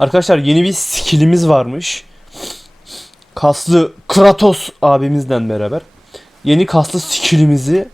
Arkadaşlar yeni bir skillimiz varmış. Kaslı Kratos abimizden beraber. Yeni kaslı skillimizi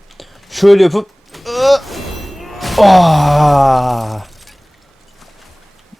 şöyle yapıp!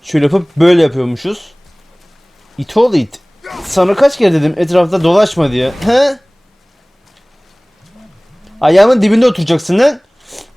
Şöyle yapıp böyle yapıyormuşuz. It ol it. Sana kaç kere dedim etrafta dolaşma diye. He? Ayağımın dibinde oturacaksın lan.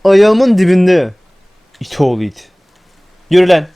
Ayağımın dibinde. It ol it. Yürü lan.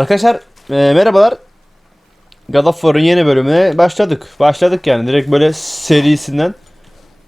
Arkadaşlar e, merhabalar. God of War'ın yeni bölümüne başladık. Başladık yani direkt böyle serisinden.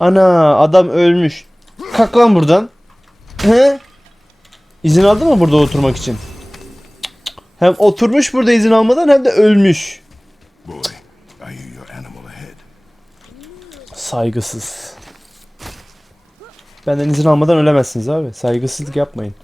Ana adam ölmüş. Kalk lan buradan. He? İzin aldı mı burada oturmak için? Hem oturmuş burada izin almadan hem de ölmüş. Saygısız. Benden izin almadan ölemezsiniz abi. Saygısızlık yapmayın.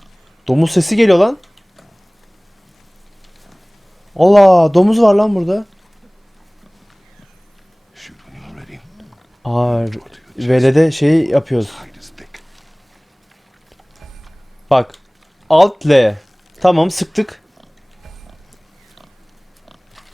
Domuz sesi geliyor lan. Allah domuz var lan burada. Aa velede şey yapıyoruz. Bak. Alt L. Tamam sıktık.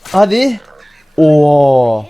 Hadi. Oo.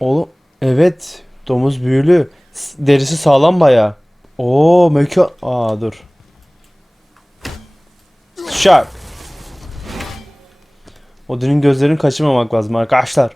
Oğlum evet. Domuz büyülü. Derisi sağlam baya. Oo meka... Aa dur. Shark. Odin'in gözlerini kaçırmamak lazım arkadaşlar.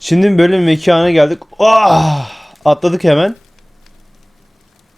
Şimdi bir mekana geldik. Ah! Atladık hemen.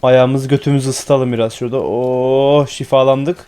Ayağımızı götümüzü ısıtalım biraz şurada. Oo şifalandık.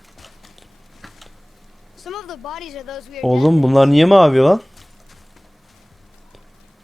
We are Oğlum bunlar niye mavi lan?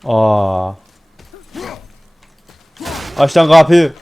Aa. Aç lan kapıyı.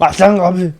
Aç lan kapıyı.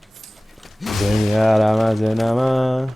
Beni yaramazsın ama.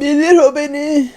Bilir o beni.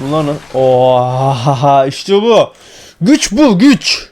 Bunlar ne? Oha işte bu. Güç bu güç.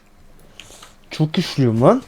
Çok güçlüyüm lan.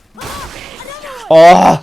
Aa.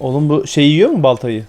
Oğlum bu şey yiyor mu baltayı?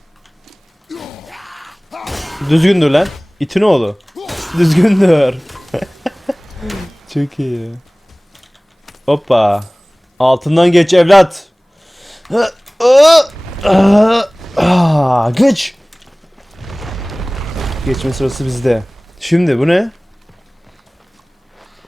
Düzgündür lan. İtin oğlu. Düzgündür. Çok iyi. Hoppa. Altından geç evlat. Aa, Geç. Geçme sırası bizde. Şimdi bu ne?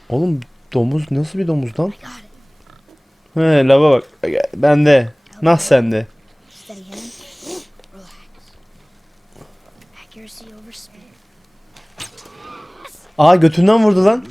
Oğlum domuz nasıl bir domuz lan? He lava bak. Bende. Nah sende. Aa götünden vurdu lan.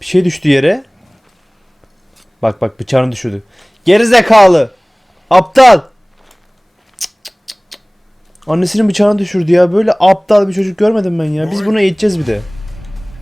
Bir şey düştü yere. Bak bak bıçağını düşürdü. Geri zekalı. Aptal. Annesinin bıçağını düşürdü ya. Böyle aptal bir çocuk görmedim ben ya. Biz bunu eğiteceğiz bir de.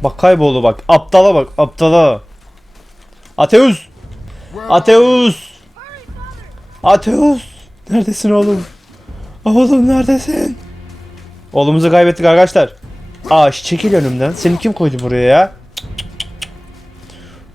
Bak kayboldu bak. Aptala bak. Aptala. Ateus. Ateus. Ateus. Neredesin oğlum? Oğlum neredesin? Oğlumuzu kaybettik arkadaşlar. Aa çekil önümden. Seni kim koydu buraya ya?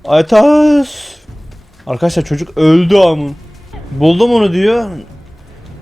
Atas. Arkadaşlar çocuk öldü amın. Buldum onu diyor.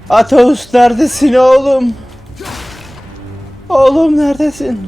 Atos neredesin oğlum? Oğlum neredesin?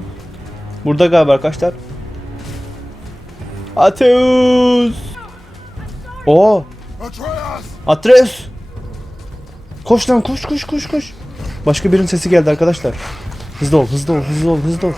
Burada galiba arkadaşlar. Ateus. O! Atreus. Koş lan koş koş koş koş. Başka birinin sesi geldi arkadaşlar. Hızlı ol hızlı ol hızlı ol hızlı ol.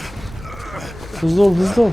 Hızlı ol hızlı ol.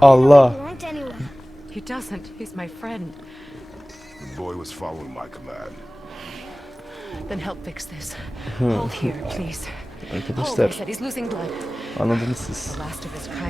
Allah. He doesn't. He's my friend. The boy was following my command. Then help fix this. Hold here, please. Arkadaşlar said he's losing blood. anladınız siz.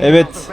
Evet.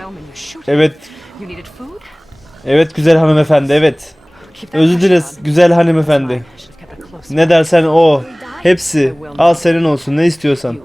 Evet. You needed food? Evet güzel hanımefendi evet. Özür dileriz güzel hanımefendi. Ne dersen o. Hepsi. Al senin olsun ne istiyorsan.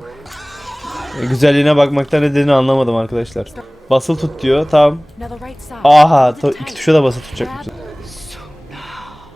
E, güzelliğine bakmaktan ne dediğini anlamadım arkadaşlar. Basılı tut diyor tamam. Aha to, iki tuşa da basılı tutacak. Grab.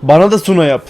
Bana da suna yap.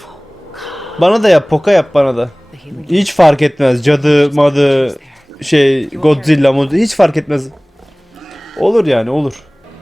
Bana da yap poka yap bana da. Hiç fark etmez. Cadı, madı, şey, Godzilla, modu hiç fark etmez. Olur yani olur.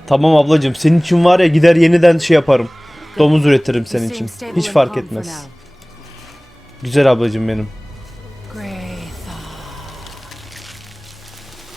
Tamam ablacığım senin için var ya gider yeniden şey yaparım. Domuz üretirim senin için. Hiç fark etmez. Güzel ablacığım benim.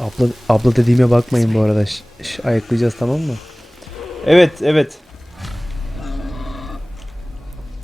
Abla abla dediğime bakmayın bu arada. Ş- ş- ayaklayacağız tamam mı? Evet evet.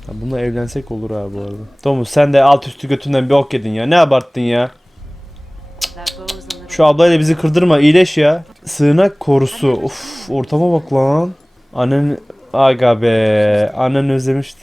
Ya bununla evlensek olur abi bu arada. Domuz sen de alt üstü götünden bir ok yedin ya. Ne abarttın ya. Şu ablayla bizi kırdırma iyileş ya. Sığınak korusu. Uf ortama bak lan. Annen aga be. Annen özlemişti.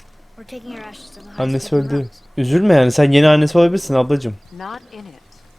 Annesi öldü. Üzülme yani sen yeni annesi olabilirsin ablacım.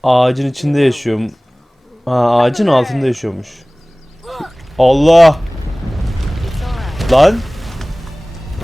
Ağacın içinde yaşıyor. Ha, ağacın altında yaşıyormuş. Allah! Lan!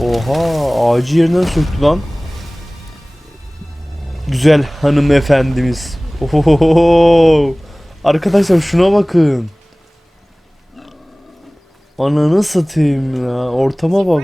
Oha ağacı yerinden söktü lan. Güzel hanımefendimiz. Oho! Arkadaşlar şuna bakın. Ananı satayım ya. Ortama bak.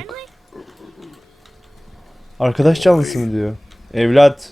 Arkadaş canlısı mı diyor. Evlat.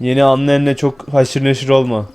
Yeni annenle çok haşır neşir olma.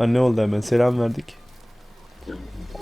Anne oldu hemen selam verdik.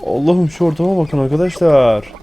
Allah'ım şu ortama bakın arkadaşlar.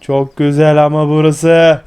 Çok güzel ama burası.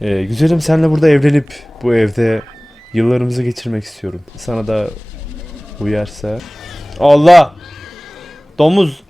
Ee, güzelim senle burada evlenip bu evde yıllarımızı geçirmek istiyorum. Sana da uyarsa. Allah! Domuz.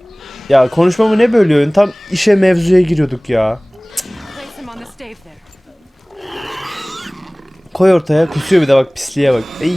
Ya konuşmamı ne bölüyorsun? Tam işe mevzuya giriyorduk ya. Koy ortaya kusuyor bir de bak pisliğe bak. Ey.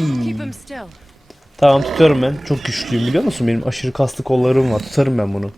Tamam tutuyorum ben. Çok güçlüyüm biliyor musun? Benim aşırı kaslı kollarım var. Tutarım ben bunu.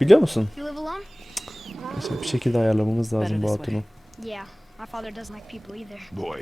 Biliyor musun? Mesela bir şekilde ayarlamamız lazım bu hatunu. Yeah. My father doesn't like people either. Boy,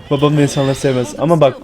Babam da insanları sevmez. Ama bak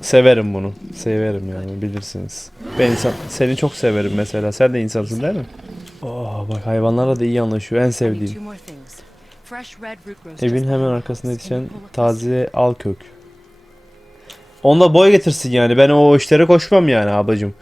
severim bunu. Severim yani bilirsiniz. Ben insan seni çok severim mesela. Sen de insansın değil mi? Oh bak hayvanlarla da iyi anlaşıyor. En sevdiğim. Evin hemen arkasında yetişen taze al kök. Onunla boy getirsin yani. Ben o işlere koşmam yani ablacım.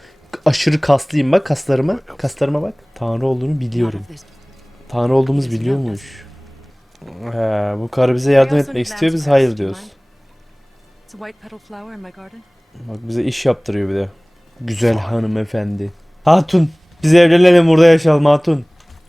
Aşırı kaslıyım bak kaslarıma. Kaslarıma bak. Tanrı olduğunu biliyorum. Tanrı olduğumuz biliyormuş. He, bu karı bize yardım etmek istiyor biz hayır diyoruz. Bak bize iş yaptırıyor bir de. Güzel hanımefendi. Hatun. Biz evlenelim burada yaşayalım hatun.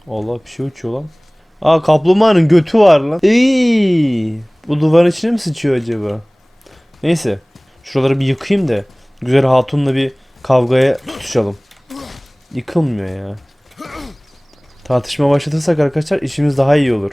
Allah bir şey uçuyor lan. Aa kaplumbağanın götü var lan. İyi. Bu duvarın içine mi sıçıyor acaba? Neyse. Şuraları bir yıkayayım da güzel hatunla bir kavgaya tutuşalım. Yıkılmıyor ya. Tartışma başlatırsak arkadaşlar işimiz daha iyi olur.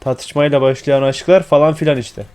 Tartışmayla başlayan aşklar falan filan işte.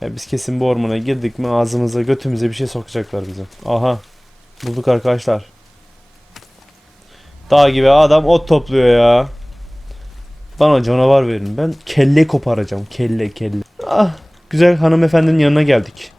Ya biz kesin bu ormana girdik mi ağzımıza götümüze bir şey sokacaklar bize. Aha. Bulduk arkadaşlar. Dağ gibi adam ot topluyor ya. Bana canavar verin. Ben kelle koparacağım. Kelle kelle. Ah. Güzel hanımefendinin yanına geldik.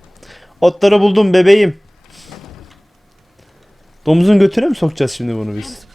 Otları buldum bebeğim. Domuzun götüne mi sokacağız şimdi bunu biz?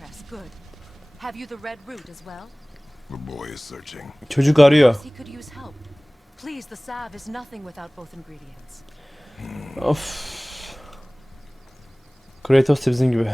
Çocuk arıyor. Of. Kratos da bizim gibi.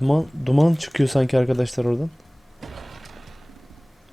Duman duman çıkıyor sanki arkadaşlar oradan.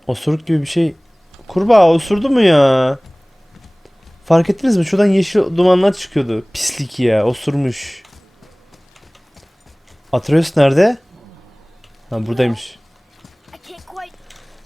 Osuruk gibi bir şey. Kurbağa osurdu mu ya? Fark ettiniz mi? Şuradan yeşil dumanlar çıkıyordu. Pislik ya. Osurmuş. Atreus nerede? Ha buradaymış.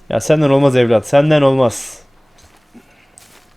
Ya senden olmaz evlat. Senden olmaz.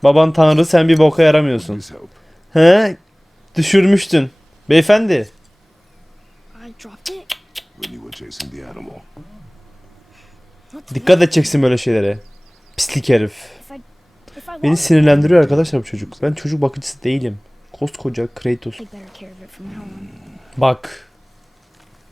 Baban tanrı sen bir boka yaramıyorsun. He? Düşürmüştün. Beyefendi. Dikkat edeceksin böyle şeylere. Pislik herif. Beni sinirlendiriyor arkadaşlar bu çocuk. Ben çocuk bakıcısı değilim. Koskoca Kratos. Bak.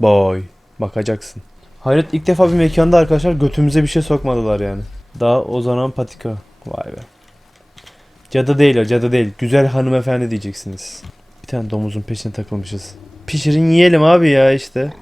Boy. Bakacaksın. Hayret ilk defa bir mekanda arkadaşlar götümüze bir şey sokmadılar yani. Daha o zaman patika. Vay be. Cadı değil o cadı değil. Güzel hanımefendi diyeceksiniz. Bir tane domuzun peşine takılmışız. Pişirin yiyelim abi ya işte.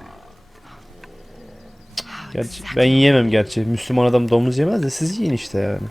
Gerçi ben yiyemem gerçi. Müslüman adam domuz yemez de siz yiyin işte yani.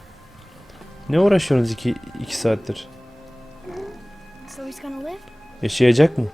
Ne uğraşıyorsunuz iki, iki saattir? So he's gonna live? Yaşayacak mı?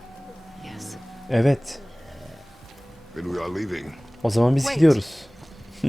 Yes. Evet. Then we are leaving. O zaman biz gidiyoruz.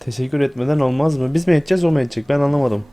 Teşekkür etmeden olmaz mı? Biz mi edeceğiz o mu edecek? Ben anlamadım.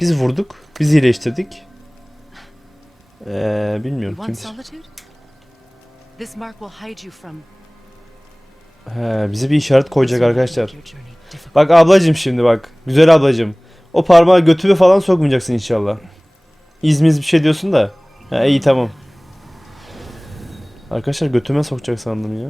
Biz vurduk. Biz iyileştirdik. Ee, bilmiyorum. want Kim... solitude? This mark will hide you from. He, bize bir işaret koyacak arkadaşlar. Bak ablacım şimdi bak. Güzel ablacım. O parmağı götüme falan sokmayacaksın inşallah. İzmiz bir şey diyorsun da. Ha, iyi tamam. Arkadaşlar götüme sokacak sandım ya.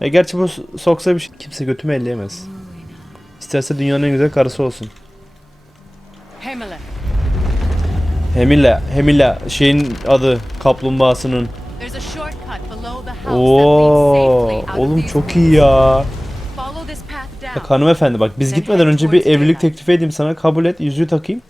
Ya gerçi bu soksa bir şey kimse götümü elleyemez. İsterse dünyanın en güzel karısı olsun. Hemele. Hemila, Hemila şeyin adı kaplumbağasının. Oo, oğlum çok iyi ya. Bak hanımefendi bak biz gitmeden önce bir evlilik teklifi edeyim sana kabul et yüzüğü takayım.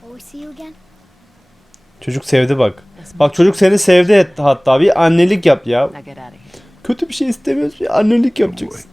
Will we see you again? Çocuk sevdi bak. Bak çocuk seni sevdi et hatta bir annelik yap ya. Kötü bir şey istemiyoruz bir annelik yapacaksın.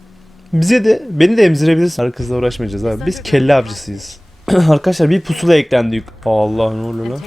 Bize de beni de emzirebilirsin. Sarı kızla uğraşmayacağız abi. Biz kelle avcısıyız. Arkadaşlar bir pusula eklendi yük. Allah ne oluyor lan?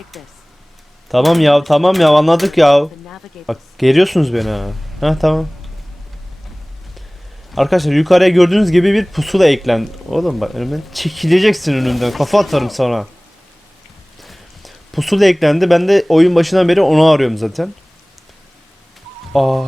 Tamam ya tamam ya anladık ya. Bak geriyorsunuz beni ha. Ha tamam. Arkadaşlar yukarıya gördüğünüz gibi bir pusula eklendi. Oğlum bak önümden çekileceksin önümden. Kafa atarım sana. Pusula eklendi. Ben de oyun başından beri onu arıyorum zaten. Aa.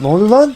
Ne oluyor lan?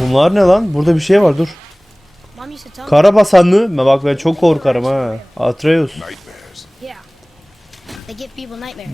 Bunlar ne lan? Burada bir şey var dur. Mom used to tell me. Karabasan mı? Ben Bak ben çok korkarım ha. Atreus.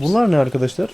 Bunlar ne arkadaşlar?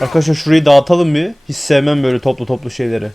Arkadaşlar şurayı dağıtalım bir. Hiç sevmem böyle toplu toplu şeyleri.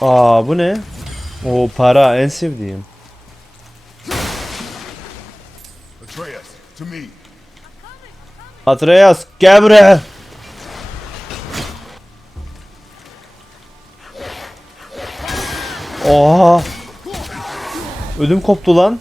Aa bu ne? O para en sevdiğim. Atreus, to me. Atreus gel buraya. Oha. Ödüm koptu lan.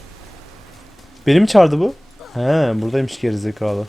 Beni mi çağırdı bu? He buradaymış gerizekalı.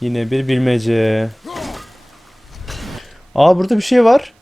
Yine bir bilmece. Aa burada bir şey var.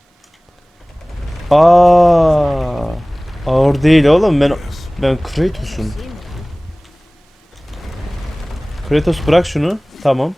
Aa. Ağır değil oğlum ben ben Kratos'um. Kratos bırak şunu. Tamam.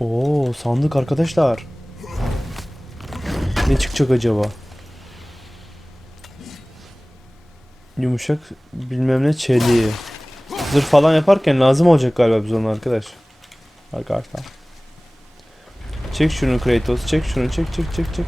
Oo sandık arkadaşlar. Ne çıkacak acaba? Yumuşak bilmem ne çeliği. Zırh falan yaparken lazım olacak galiba biz onu arkadaş. Arkadaşlar. Çek şunu Kratos. Çek şunu. Çek çek çek çek.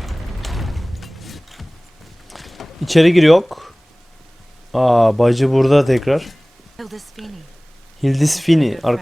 İçeri gir yok. Aa bacı burada tekrar. A long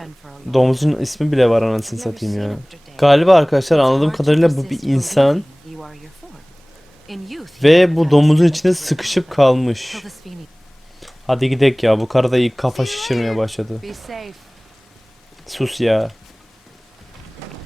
domuzun ismi bile var anasını satayım ya. Galiba arkadaşlar anladığım kadarıyla bu bir insan ve bu domuzun içinde sıkışıp kalmış. Hadi gidek ya bu karada ilk kafa şişirmeye başladı. Sus ya.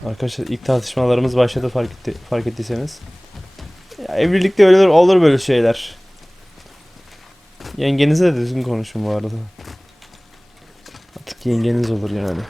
Arkadaşlar ilk tartışmalarımız başladı fark, etti, fark ettiyseniz. Ya evlilikte öyle olur, olur böyle şeyler. Yengenize de düzgün konuşun bu arada. Artık yengeniz olur yani.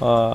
Aa,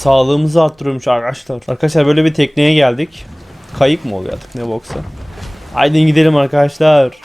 sağlığımızı arttırıyormuş arkadaşlar. Arkadaşlar böyle bir tekneye geldik. Kayık mı oluyor artık ne boksa. Haydi gidelim arkadaşlar.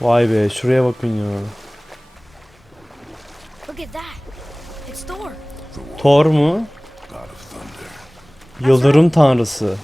Vay be şuraya bakın ya. Look at that. It's Thor. Thor mu? Yıldırım tanrısı.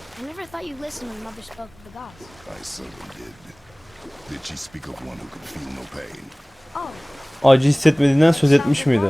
Oh, Acı hissetmediğinden söz etmiş miydi?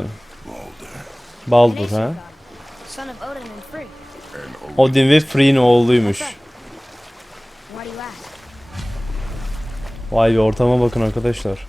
Baldur ha? God, son of Odin ve Free'nin oğluymuş. Vay be ortama bakın arkadaşlar.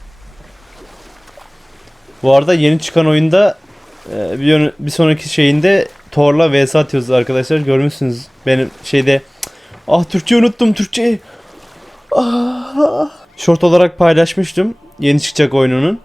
Bu arada yeni çıkan oyunda e, bir, bir sonraki şeyinde Thor'la vs atıyoruz arkadaşlar. Görmüşsünüz benim şeyde. Ah Türkçe unuttum Türkçeyi. Ah. Short olarak paylaşmıştım. Yeni çıkacak oyununun.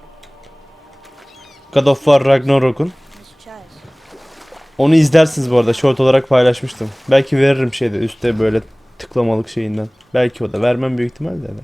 God of War Ragnarok'un. Onu izlersiniz bu arada. Short olarak paylaşmıştım. Belki veririm şeyde üstte böyle tıklamalık şeyinden. Belki o da. Vermem büyük ihtimalle de.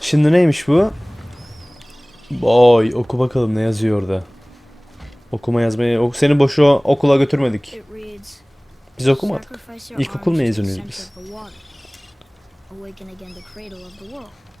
Şimdi neymiş bu? Boy oku bakalım ne yazıyor orada. Okuma yazmayı ok seni boşu okula götürmedik. Biz okumadık. "Sacrifice your İlkokul mezunuyuz biz.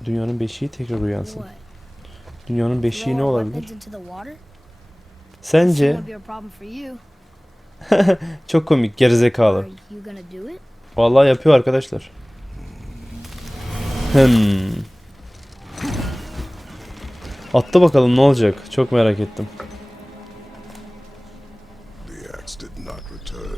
Dünyanın beşiği tekrar uyansın. Dünyanın beşiği ne olabilir? Sence çok komik gerizekalı. Vallahi yapıyor arkadaşlar. Hmm. Attı bakalım ne olacak. Çok merak ettim.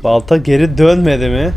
Balta geri dönmedi mi?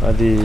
Hadi.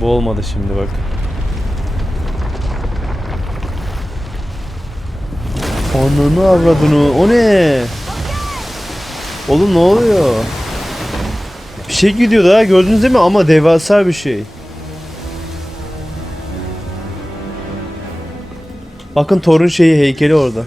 Bu olmadı şimdi bak. Ananı avradını. O ne? Oğlum ne oluyor? Bir şey gidiyordu ha gördünüz değil mi? Ama devasa bir şey. Bakın Thor'un şeyi heykeli orada.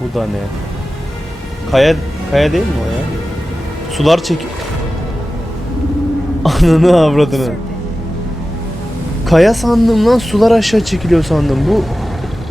Bu da ne? Kaya kaya değil mi o ya? Sular çek. Ananı avradını. Kaya sandım lan sular aşağı çekiliyor sandım. Bu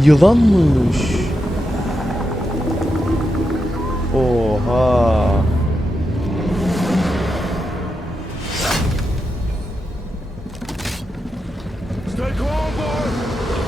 yılanmış. Oha.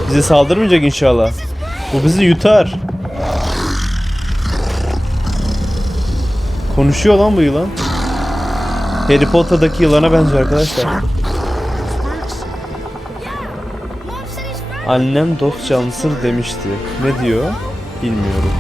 Bize saldırmayacak inşallah. Bu bizi yutar. Konuşuyor lan bu yılan. Harry Potter'daki yılana benziyor arkadaşlar. Annem dost canlısı demişti. Ne diyor? Bilmiyorum.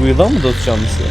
Bu yılan mı dost canlısı?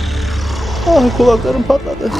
Ah kulaklarım patladı.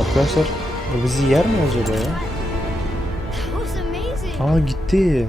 Arkadaşlar bu bizi yer mi acaba ya? Aa gitti.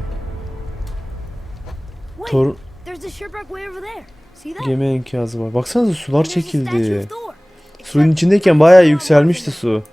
Tor there's the shipwreck way over there. See that? gemi enkazı var. Baksanıza sular çekildi. Suyun içindeyken bayağı yükselmişti su.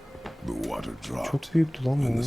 Çok büyüktü lan bu.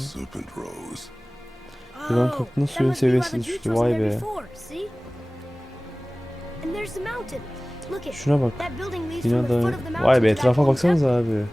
Yılan Oh, kalktığında that suyun seviyesi düştü. Vay be. Şuna bak. the mountain Vay be etrafa golden baksanıza abi.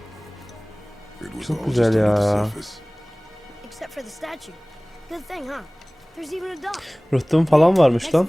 Çok güzel ya. surface. temple, Except for the statue. Good thing, huh? There's even a dock. Rıhtım falan varmış lan.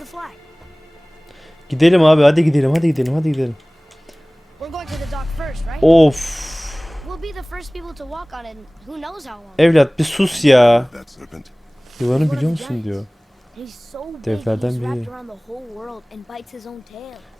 Gidelim abi hadi gidelim hadi gidelim hadi gidelim. Of. We'll be the first people to walk on it in who knows how long. Evlat bir sus ya. Yılanı biliyor musun diyor. Devlerden biri.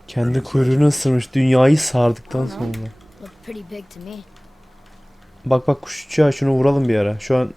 Kendi kuyruğunu ısırmış dünyayı sardıktan sonra. Bak bak kuş uçağı şunu vuralım bir ara. Şu an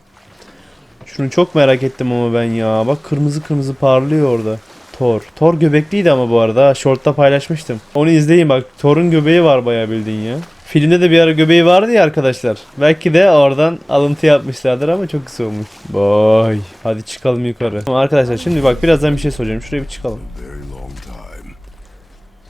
şunu çok merak ettim ama ben ya. Bak kırmızı kırmızı parlıyor orada. Thor. Thor göbekliydi ama bu arada. Short'ta paylaşmıştım. Onu izleyin bak. Thor'un göbeği var bayağı bildiğin ya. Filmde de bir ara göbeği vardı ya arkadaşlar. Belki de oradan alıntı yapmışlardır ama çok güzel olmuş. Vay. Hadi çıkalım yukarı. Tamam arkadaşlar şimdi bak birazdan bir şey soracağım. Şuraya bir çıkalım.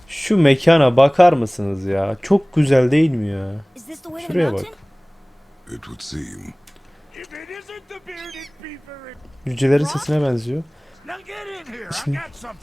Şu mekana bakar mısınız ya? Çok güzel değil mi ya? Şuraya bak. Cücelerin sesine benziyor. Şimdi-.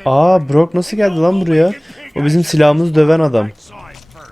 Aa. Brock nasıl geldi lan buraya? O bizim silahımızı döven adam. I saw it first.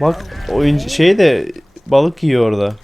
Bak oyuncu şey de balık yiyor orada.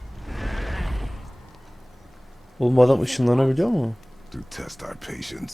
Oğlum bu adam ışınlanabiliyor mu? To test our patience.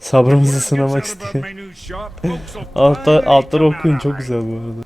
Sabrımızı sınamak istiyor. Altta, altları okuyun çok güzel bu arada.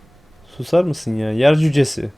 Susar mısın ya? Yer cücesi.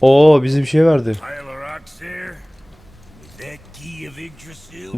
Oo bize bir şey verdi.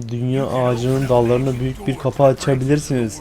Dünya ağacının dallarına büyük bir kapı açabilirsiniz.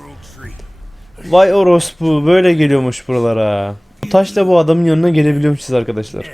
Vay orospu böyle geliyormuş buralara. Bu taş da bu adamın yanına gelebiliyormuşuz arkadaşlar.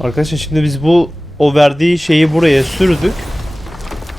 Arkadaşlar şimdi biz bu o verdiği şeyi buraya sürdük.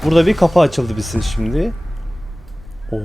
Burada bir kapı açıldı bize şimdi. Oo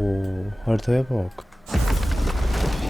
haritaya bak.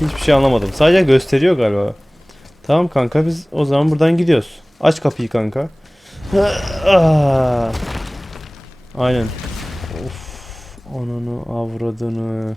Hiçbir şey anlamadım. Sadece gösteriyor galiba. Tamam kanka biz o zaman buradan gidiyoruz. Aç kapıyı kanka. Ah. Aynen. Of. Ananı avradını.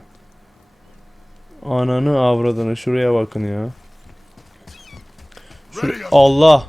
Ananı avradını. Şuraya bakın ya. Şur- Allah.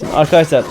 Şimdi arkadaşlar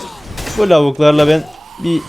bu lavuklarla ben bir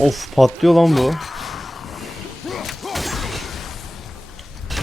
Of patlıyor lan bu.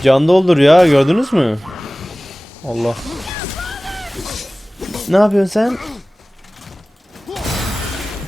Can doldur ya gördünüz mü? Allah. Ne yapıyorsun sen?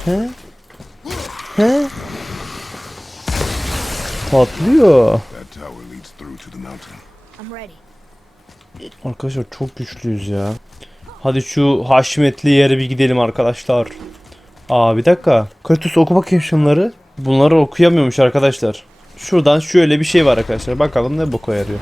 He? Ready. Arkadaşlar çok güçlüyüz ya. Hadi şu haşmetli yere bir gidelim arkadaşlar. Aa bir dakika. Kratos oku bakayım şunları. Bunları okuyamıyormuş arkadaşlar. Şuradan şöyle bir şey var arkadaşlar. Bakalım ne boka yarıyor.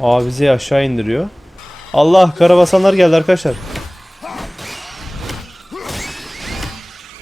Aa bizi aşağı indiriyor. Allah karabasanlar geldi arkadaşlar.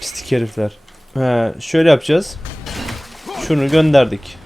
Pislik herifler. He, şöyle yapacağız. Şunu gönderdik.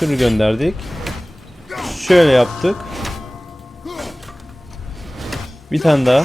Şunu gönderdik. Şöyle yaptık. Bir tane daha.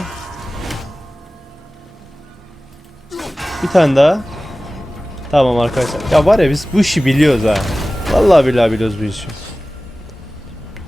Bir tane daha. Tamam arkadaşlar. Ya var ya biz bu işi biliyoruz ha. Vallahi billahi biliyoruz bu işi.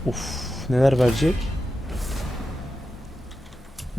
Uf neler verecek?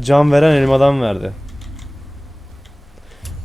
Can veren elmadan verdi.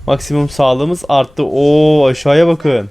Maksimum sağlığımız arttı. Oo aşağıya bakın.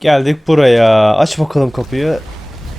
Geldik buraya. Aç bakalım kapıyı.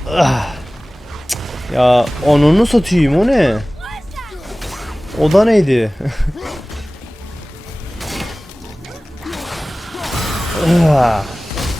Ah. Ya onunu satayım o ne? O da neydi?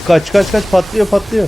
Kaç kaç kaç patlıyor patlıyor.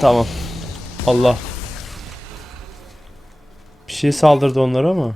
Tamam. Allah. Şey saldırdı onlara ama.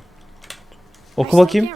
Oku bakayım.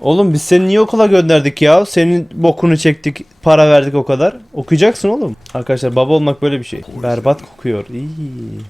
Oğlum biz seni niye okula gönderdik ya? Senin bokunu çektik, para verdik o kadar. Okuyacaksın oğlum. Arkadaşlar baba olmak böyle bir şey. Berbat kokuyor. İyi.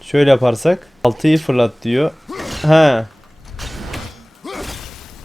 Şöyle yaparsak. Altıyı fırlat diyor. He.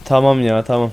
Tamam ya tamam.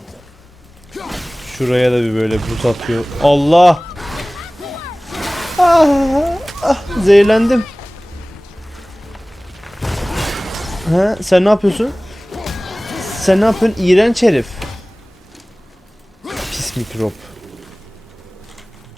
Şuraya da bir böyle buz atıyor. Allah. Zehirlendim. Ha, sen ne yapıyorsun? Sen ne yapıyorsun? İğrenç herif. Pis mikrop.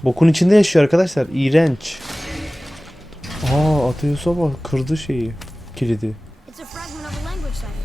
Bokun içinde yaşıyor arkadaşlar. İğrenç. Aa atıyorsa bak kırdı şeyi. Kilidi.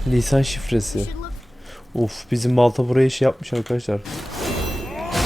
Lisan şifresi. Of bizim balta buraya şey yapmış arkadaşlar.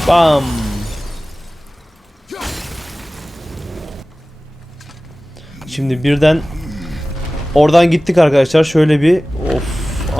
Bam. Şimdi birden oradan gittik arkadaşlar. Şöyle bir of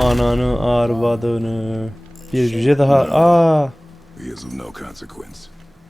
ananı arvadını. Bir cüce daha. Aa,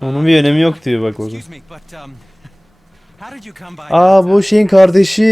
onun bir önemi yok diyor bak o zaman. Um? Aa bu şeyin kardeşi.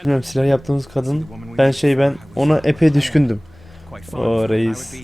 Bilmiyorum silah yaptığımız kadın. Ben şey ben ona epey düşkündüm. O reis.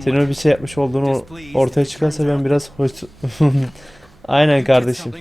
Senin öyle bir şey yapmış olduğunu ortaya çıkarsa ben biraz hoş... Aynen kardeşim.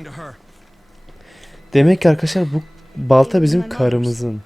Demek ki arkadaşlar bu balta bizim karımızın.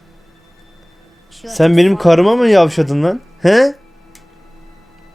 Sen benim karıma mı yavşadın lan? He?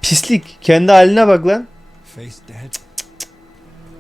Pislik. Kendi haline bak lan.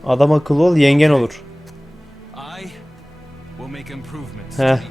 Adam akıllı ol yengen olur. Axe.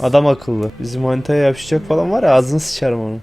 Adam akıllı. Bizim manitaya yapışacak falan var ya ağzını sıçarım onu.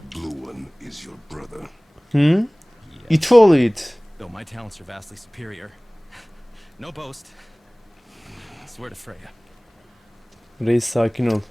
Hı? İt oğlu it. Though my talents are vastly superior. No boast. Swear to Freya. Reis sakin ol.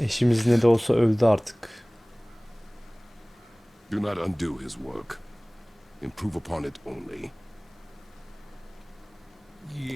Eşimiz ne de olsa öldü artık. Do not undo his work. Improve upon it only.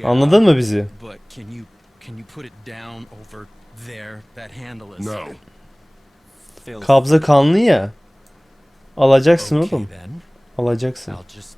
Anladın mı bizi? But can you can you put it down over there? That handle is No. Kabza kanlı ya. Alacaksın Okay, oğlum. then. Alacaksın. I'll just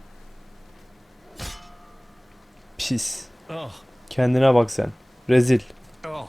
Pis. oh Kendine bak sen. Rezil. Oh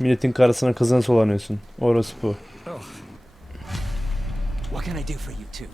Milletin karısına kızına solanıyorsun. Orası bu. oh. What can I do for you two?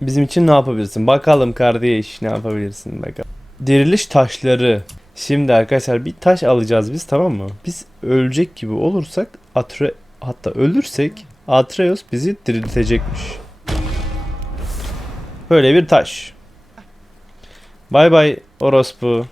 Bizim için ne yapabilirsin? Bakalım kardeş ne yapabilirsin bakalım. Diriliş taşları. Şimdi arkadaşlar bir taş alacağız biz tamam mı? Biz ölecek gibi olursak Atre hatta ölürsek Atreus bizi diriltecekmiş. Böyle bir taş. Bay bay orospu.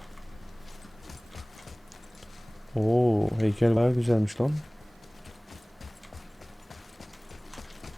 Oo heykel bayağı güzelmiş lan.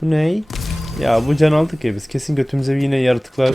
Bu ney? Ya bu can aldık ya biz. Kesin götümüze yine yaratıklar.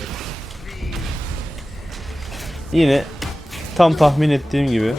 Yine tam tahmin ettiğim gibi.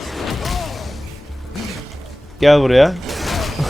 Gel buraya.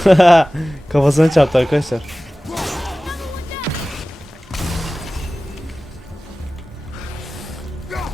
Kafasına çarptı arkadaşlar.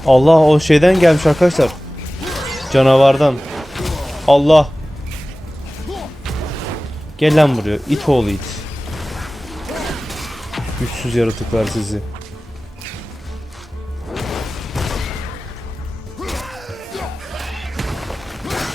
Allah o şeyden gelmiş arkadaşlar. Canavardan. Allah. Gel lan buraya. İt oğlu it. Güçsüz yaratıklar sizi.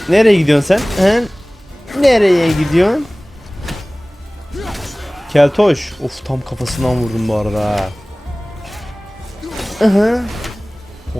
Nereye gidiyorsun sen? He? Nereye gidiyorsun? Keltoş. Of tam kafasından vurdum bu arada. ha. Aha.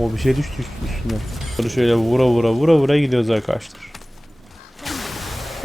O bir şey düştü üst- üstüne. Şöyle vura vura vura vura gidiyoruz arkadaşlar.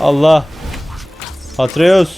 Allah. Atreus.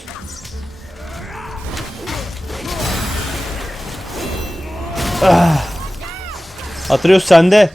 Ah. Atreus sende.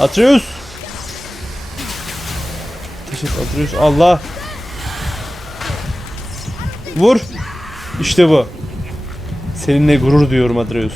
Atreus. Teşekkür Atreus. Allah. Vur. İşte bu. Seninle gurur duyuyorum Atreus.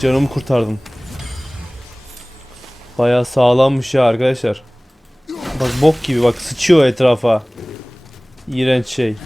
Canımı kurtardın. Bayağı sağlammış ya arkadaşlar. Bak bok gibi bak sıçıyor etrafa. İğrenç şey.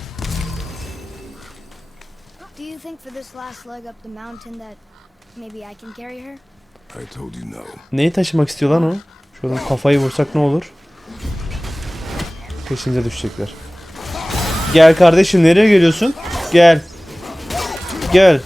Do you think for this last leg up the mountain that maybe I can carry her? I told you no. Neyi taşımak istiyor lan o? Şöyle kafayı vursak ne olur? Peşinize düşecekler. Gel kardeşim nereye geliyorsun? Gel. Gel.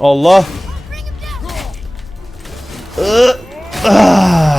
Allah. Ah.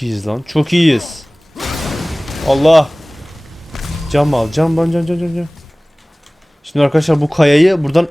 Çok iyiyiz lan. Çok iyiyiz. Allah. Cam al. Cam ban cam cam cam cam. Şimdi arkadaşlar bu kayayı buradan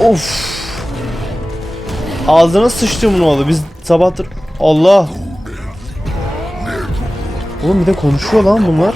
Of. Ağzına sıçtım bunu oldu. Biz sabahtır Allah. Oğlum bir de konuşuyor lan bunlar.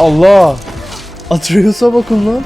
Allah. Atreus'a bakın lan.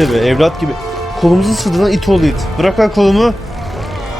İşte be evlat gibi. Kolumuzu ısırdı lan it oğlu it. Bırak lan kolumu.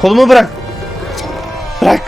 Kolumu bırak. Bırak.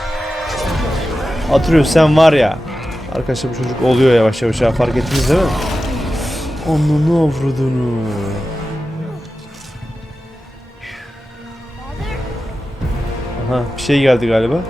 Atreus sen var ya. Arkadaşlar bu çocuk oluyor yavaş yavaş ha fark ettiniz değil mi? Ananı avradını. Aha bir şey geldi galiba.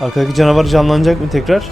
Arkadaki canavar canlanacak mı tekrar?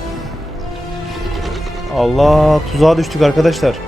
Allah tuzağa düştük arkadaşlar.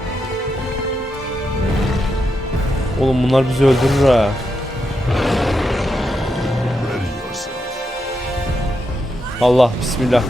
Oğlum bunlar bizi öldürür ha. Allah bismillah.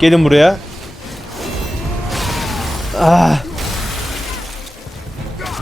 Gelin buraya. Ah.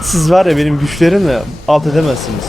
Siz var ya benim güçlerimle alt edemezsiniz.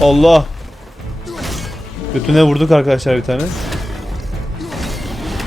Allah. Götüne vurduk arkadaşlar bir tane.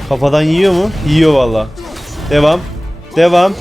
Kafadan yiyor mu? Yiyor valla. Devam. Devam.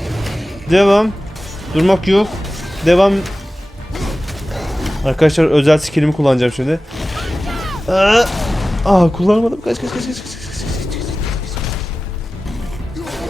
Devam. Durmak yok. Devam. Arkadaşlar özel skillimi kullanacağım şimdi. Aa, kullanamadım. Kaç kaç kaç kaç. kaç.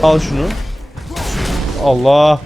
Al şunu. Allah.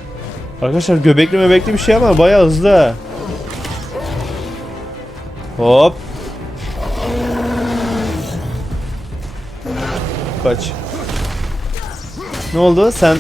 Arkadaşlar göbekli mebekli bir şey ama bayağı hızlı. Hop. Kaç. Ne oldu? Sen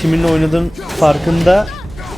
kiminle oynadığın farkında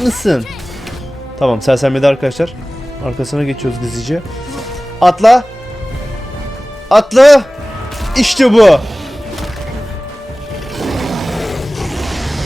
mısın? Tamam sersemledi arkadaşlar. Arkasına geçiyoruz gizlice. Atla. Atla. İşte bu.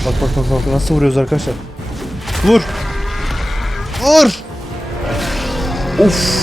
Bak bak bak bak nasıl vuruyoruz arkadaşlar. Vur. Vur. Of.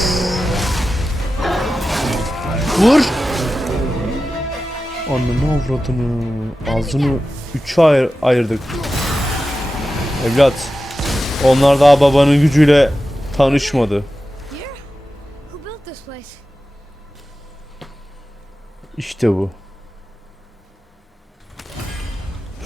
Vur. Ananı avradını. Ağzını üçe ayır, ayırdık. Evlat. Onlar daha babanın gücüyle tanışmadı. İşte bu.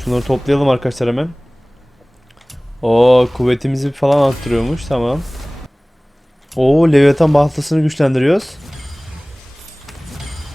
Şunları toplayalım arkadaşlar hemen. Oo kuvvetimizi falan arttırıyormuş tamam. Oo Leviathan baltasını güçlendiriyoruz.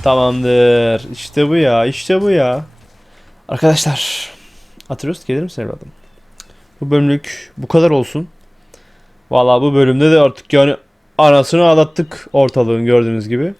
Tamamdır. İşte bu ya. işte bu ya. Arkadaşlar. Atreus gelir misin evladım? Bu bölümlük bu kadar olsun. Vallahi bu bölümde de artık yani anasını ağlattık ortalığın gördüğünüz gibi.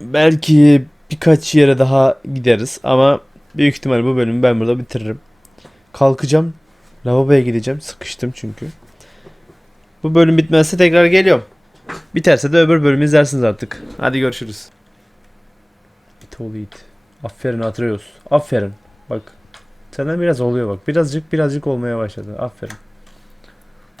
Belki birkaç yere daha gideriz ama büyük ihtimal bu bölümü ben burada bitiririm. Kalkacağım. Lavaboya gideceğim. Sıkıştım çünkü. Bu bölüm bitmezse tekrar geliyorum. Biterse de öbür bölümü izlersiniz artık. Hadi görüşürüz. İt oğlu it. Aferin Atreus. Aferin. Bak. Senden biraz oluyor bak. Birazcık birazcık olmaya başladı. Aferin.